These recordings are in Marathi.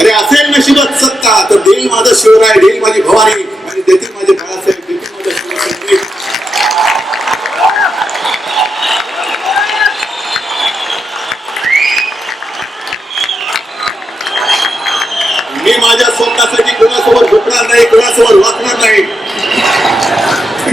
अरे असेल नशिबात सत्ता तर देईल माझा शिवराय देईल माझी भवानी आणि देतील माझे बाळासाहेब देतील माझा शिवसैनिक मी माझ्या स्वतःसाठी कोणासोबत झोपणार नाही कोणासोबत वाचणार नाही.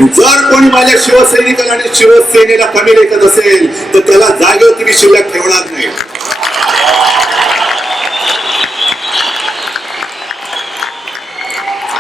जर कोणी माझ्या शिवसैनिकाला आणि शिवसेनेला कमी लेखत असेल तर त्याला जागेवर तुम्ही शिल्लक ठेवणार नाही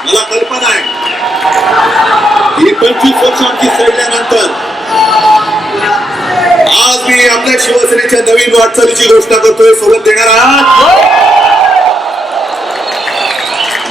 मला कल्पना आहे ही पंचवीस वर्ष आमची सडल्यानंतर आज मी आपल्या शिवसेनेच्या नवीन वाटचालीची घोषणा करतोय सोबत देणार आहात.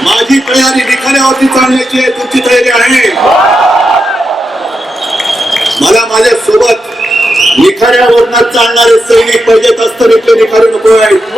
माझी तयारी निखाऱ्यावरती चालण्याची आहे तुमची तयारी आहे. मला माझ्या सोबत निखाऱ्यावरनं चालणारे सैनिक पाहिजेत असतं इथले निखारे नको आहेत.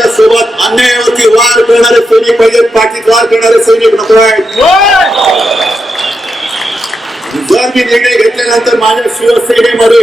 मला माझ्या सोबत अन्यायावरती वार करणारे सैनिक पाहिजेत पाठीत वार करणारे सैनिक नको आहेत. जर मी निर्णय घेतल्यानंतर माझ्या शिवसेनेमध्ये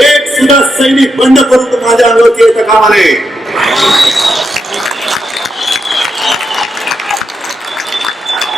एक सुद्धा सैनिक बंड करून माझ्या अंगावरती येतं कामा नये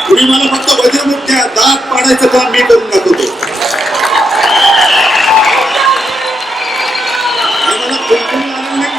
तुम्ही मला फक्त वज्रमुख्या दात पाडायचं काम मी करून दाखवतो आणि मला कोणतंही आलं नाही.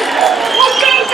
पण हे तेज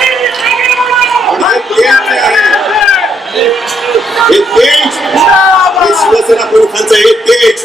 जे आहे, हे तेज हे शिवसेना प्रमुखांचं हे तेज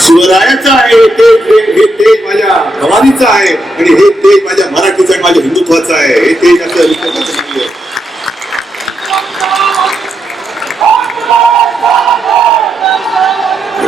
शिवरायाचं आहे हे तेज हे तेज माझ्या भवानीचं आहे आणि हे तेज माझ्या मराठीचं आणि माझ्या हिंदुत्वाचं आहे. हे तेज असं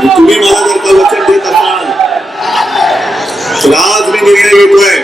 तुम्ही मला जर का वचन देत असाल तर आज मी निर्णय घेतोय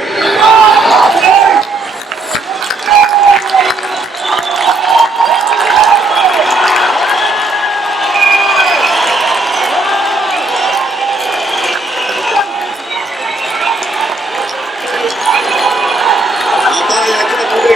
आता याच्यापुढे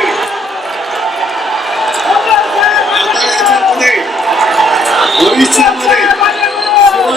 आता याच्यापुढे भविष्यामध्ये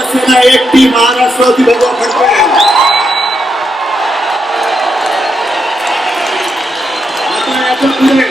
शिवसेना एकटी महाराष्ट्रावरती भगवा फडकेल आता याच्यापुढे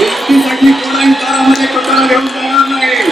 युतीसाठी कोणाही दारामध्ये कचरा घेऊन जाणार नाही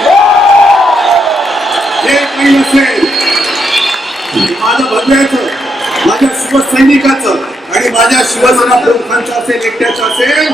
जे काही असेल माझं भगव्याचं माझ्या शिवसैनिकाचं आणि माझ्या शिवसेना प्रमुखांचं असेल एकट्याचं असेल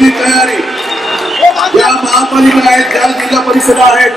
मला पहिली तयारी. या महापालिका आहेत ज्या जिल्हा परिषदा आहेत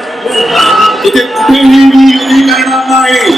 तिथे कुठेही मी युती करणार नाही.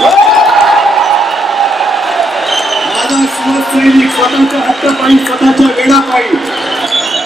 माझा शिवसैनिक स्वतःच्या हक्क पायी स्वतःच्या वेळा पायी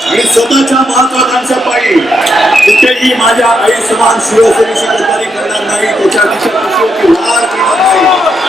आणि स्वतःच्या महत्वाकांक्षा पायी कुठेही माझ्या आई समान शिवसेनेशी गद्दारी करणार नाही त्याच्या दिशेवरती वार करणार नाही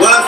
बस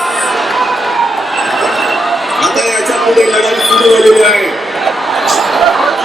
आता याच्यापुढे लढाई सुरू झालेली आहे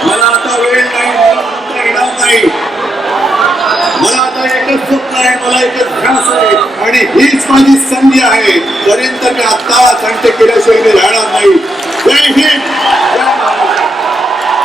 मला आता वेळ नाही मला म्हणता येणार नाही. मला आता एकच स्वप्न आहे मला एकच ध्यास आहे. आणि हीच माझी संधी आहे. पर्यंत मी आता संत केल्याशिवाय मी राहणार नाही. जय हिंद.